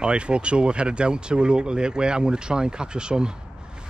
All right, folks, so we've headed down to a local lake where I'm going to try and capture some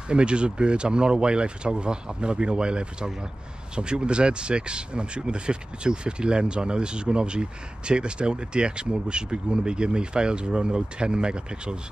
images of birds. I'm not a wildlife photographer. I've never been a wildlife photographer. So I'm shooting with the Z6 and I'm shooting with the 50 250 lens on. Now this is going to obviously take this down to DX mode, which is going to be giving me files of around about 10 megapixels.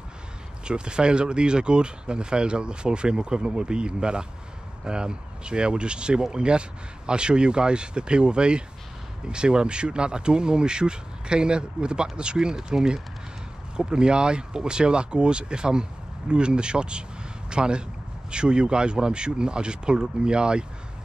So if the files out of these are good, then the files out of the full frame equivalent will be even better. Um, so yeah, we'll just see what we can get. I'll show you guys the POV. You can see what I'm shooting at. I don't normally shoot kind of with the back of the screen. It's normally up to my eye, but we'll see how that goes. If I'm losing the shots, trying to show you guys what I'm shooting, I'll just pull it up to my eye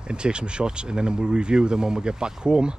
and take some shots and then we'll review them when we get back home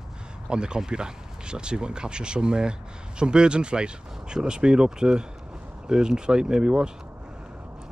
on the computer. So let's see if we can capture some uh, some birds in flight. Should I speed up to birds in flight maybe what?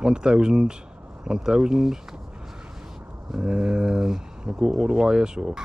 1000, 1000 and we'll go auto ISO.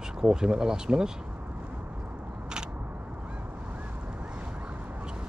Just caught him at the last minute.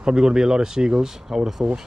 Probably going to be a lot of seagulls, I would have thought.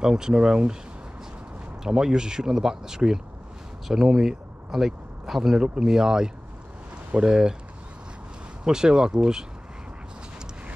Bouncing around. I'm not used to shooting on the back of the screen. So normally I like having it up in my eye. But uh, we'll see how that goes.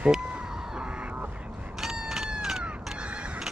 Oh.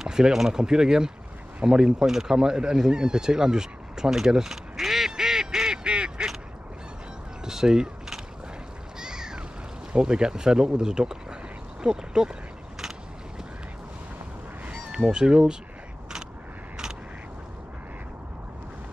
I feel like I'm on a computer game. I'm not even pointing the camera at anything in particular. I'm just trying to get it. To see. Oh, they're getting fed. Look, there's a duck. More seagulls.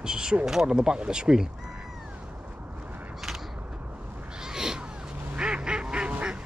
This is so hard on the back of the screen.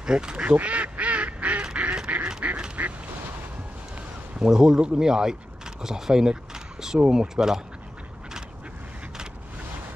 Oh, duck. I'm going to hold it up to my eye because I find it so much better.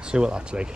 See what that's like.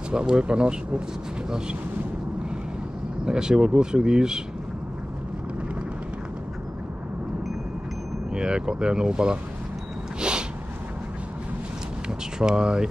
Does that work or not? Oh. Like I say, we'll go through these. Yeah, got there, no bother. Let's try,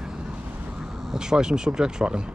let's try some subject tracking.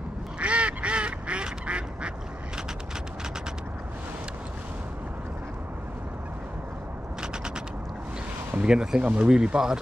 I'm beginning to think I'm a really bad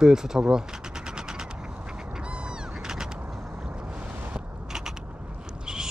bird photographer.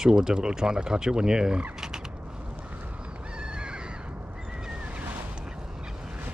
So difficult trying to catch it when you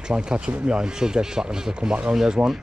try and catch my own subject tracking if they come back around there's one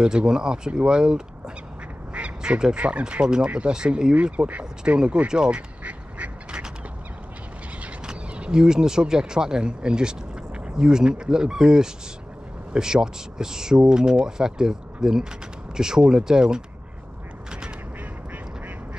Birds are going absolutely wild. Subject tracking is probably not the best thing to use, but it's doing a good job. Using the subject tracking and just using little bursts of shots is so more effective than just holding it down.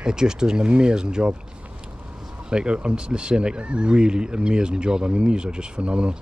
It just does an amazing job. Like I'm saying, like a really amazing job. I mean, these are just phenomenal.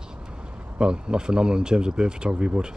Well, not phenomenal in terms of bird photography, but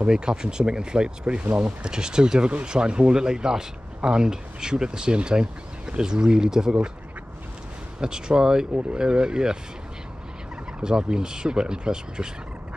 for me capturing something in flight is pretty phenomenal. It's just too difficult to try and hold it like that and shoot at the same time. It is really difficult. Let's try auto area AF because I've been super impressed with just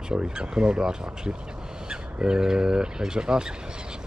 sorry I'll come out of that actually. Uh, exit that.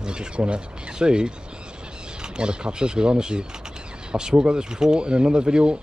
I'm just gonna see what it captures because honestly I've spoken about this before in another video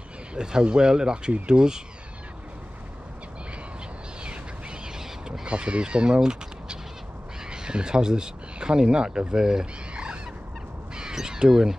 how well it actually does. Capture these come round and it has this canny knack of uh, just doing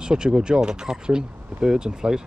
such a good job of capturing the birds in flight.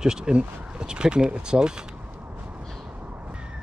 Just in it's picking it itself.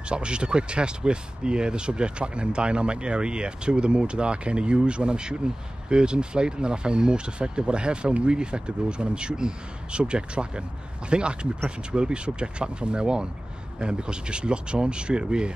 So that was just a quick test with the uh, the subject tracking and dynamic area AF two of the modes that I kind of use when I'm shooting birds in flight and then I found most effective what I have found really effective though is when I'm shooting subject tracking. I think actually my preference will be subject tracking from now on um, because it just locks on straight away.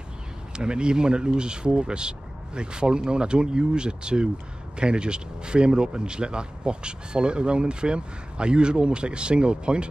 Um, and even when it loses focus like following around I don't use it to kind of just frame it up and just let that box follow it around in the frame. I use it almost like a single point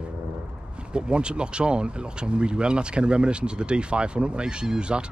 but once it locks on it locks on really well and that's kind of reminiscent of the D500 when I used to use that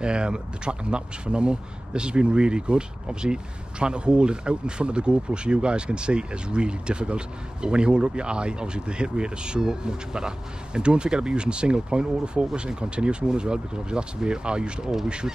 um, the track on that was phenomenal. This has been really good. Obviously trying to hold it out in front of the GoPro so you guys can see is really difficult. But when you hold up your eye obviously the hit rate is so much better. And don't forget about using single point autofocus in continuous mode as well because obviously that's the way I used to always shoot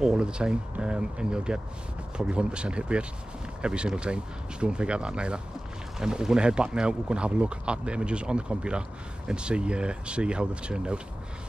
all of the time. Um, and you'll get probably 100% hit rate every single time. So don't forget that neither. Um, we're going to head back now. We're going to have a look at the images on the computer and see uh, see how they've turned out.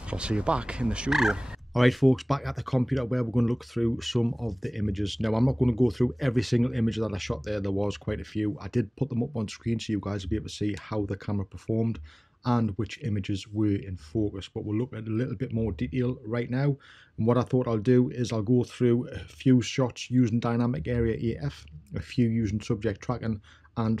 So I'll see you back in the studio Alright folks, back at the computer where we're going to look through some of the images. Now I'm not going to go through every single image that I shot there, there was quite a few. I did put them up on screen so you guys will be able to see how the camera performed and which images were in focus. But we'll look at a little bit more detail right now. And what I thought I'll do is I'll go through a few shots using dynamic area AF, a few using subject tracking and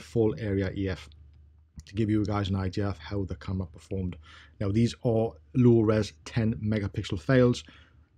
full area AF to give you guys an idea of how the camera performed. Now these are low res 10 megapixel files.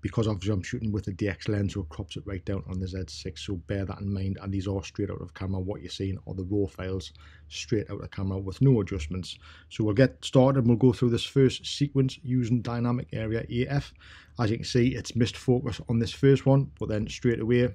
Because obviously I'm shooting with a DX lens so it crops it right down on the Z6 so bear that in mind and these are straight out of camera. What you're seeing are the raw files straight out of camera with no adjustments. So we'll get started. And we'll go through this first sequence using dynamic area AF as you can see it's missed focus on this first one but then straight away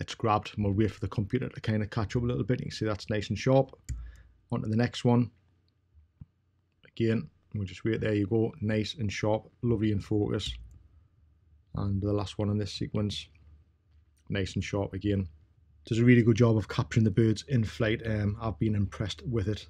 it's grabbed. And we'll wait for the computer to kind of catch up a little bit. You can see that's nice and sharp on to the next one. Again we'll just wait. There you go. Nice and sharp. Lovely in focus and the last one in this sequence. Nice and sharp again. Does a really good job of capturing the birds in flight. Um, I've been impressed with it.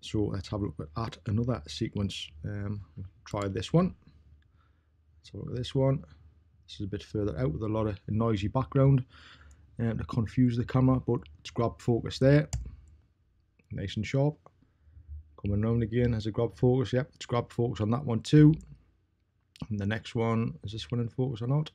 So let's have a look at another sequence. Um, try this one. Let's have a look at this one. This is a bit further out with a lot of noisy background. Um, to confuse the camera but it's grab focus there nice and sharp. Coming round again has a grab focus. Yep, it's grab focus on that one too. And the next one, is this one in focus or not?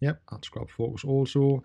Yep, that's grab focus also.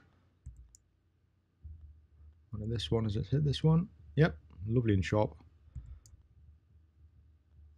And this one, has it hit this one? Yep, lovely and sharp.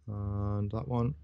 And that one,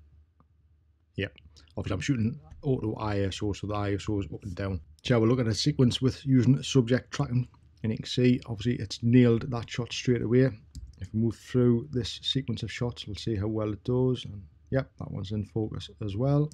yep. Obviously I'm shooting auto ISO, so the ISO is up and down. So we're looking at a sequence with using subject tracking and you can see obviously it's nailed that shot straight away. If we move through this sequence of shots we'll see how well it does. And yep that one's in focus as well.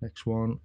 Next one.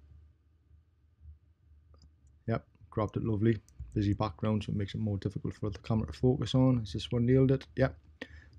Yep grabbed it lovely. Busy background so it makes it more difficult for the camera to focus on. Has this one nailed it? Yep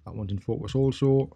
that one's in focus also.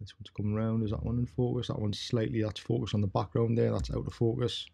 This one's coming around is that one in focus? That one's slightly that's focus on the background there. That's out of focus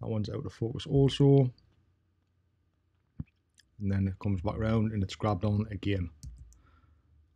that one's out of focus also. And then it comes back around and it's grabbed on again.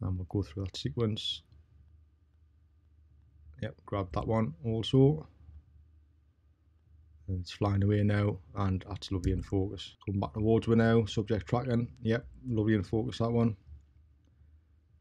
And we'll go through that sequence. Yep grab that one also. And it's flying away now and that's lovely in focus. Come back towards me now subject tracking. Yep lovely in focus that one.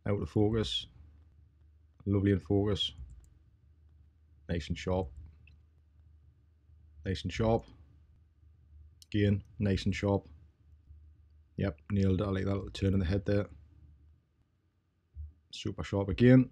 Out of focus. Lovely in focus. Nice and sharp nice and sharp. Again, nice and sharp. Yep, nailed it. I like that little turn in the head there. Super sharp again.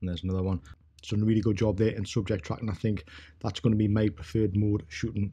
And there's another one. It's done a really good job there in subject tracking. I think that's going to be my preferred mode shooting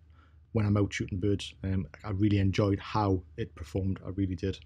when I'm out shooting birds. Um, I really enjoyed how it performed. I really did.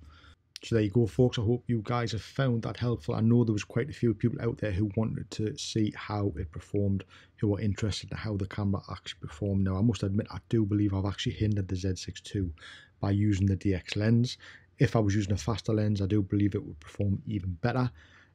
So there you go, folks. I hope you guys have found that helpful. I know there was quite a few people out there who wanted to see how it performed, who were interested in how the camera actually performed. Now, I must admit, I do believe I've actually hindered the Z6 II by using the DX lens. If I was using a faster lens, I do believe it would perform even better.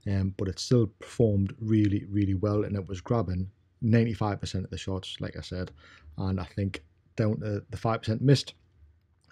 Um, but it still performed really, really well, and it was grabbing 95% of the shots, like I said. And I think down to the 5% missed,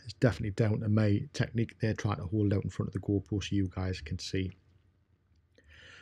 it's definitely down to my technique there trying to hold out in front of the GoPro so you guys can see.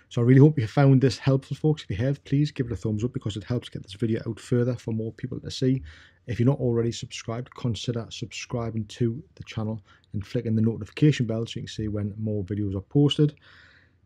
So I really hope you found this helpful folks. If you have, please give it a thumbs up because it helps get this video out further for more people to see. If you're not already subscribed, consider subscribing to the channel and clicking the notification bell so you can see when more videos are posted.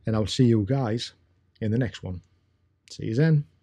And I'll see you guys in the next one. See you then.